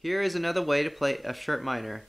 Here is another way to play F sharp minor.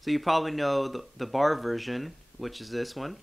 So you probably know the, the bar version, which is this one.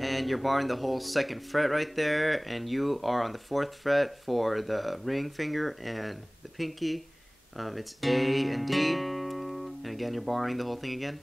And you're barring the whole second fret right there, and you are on the fourth fret for the ring finger and the pinky. Um, it's A and D. And again, you're barring the whole thing again.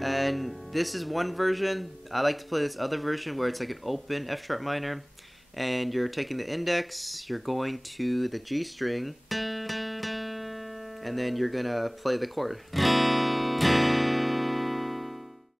And this is one version. I like to play this other version where it's like an open F sharp minor. And you're taking the index, you're going to the G string, and then you're gonna play the chord.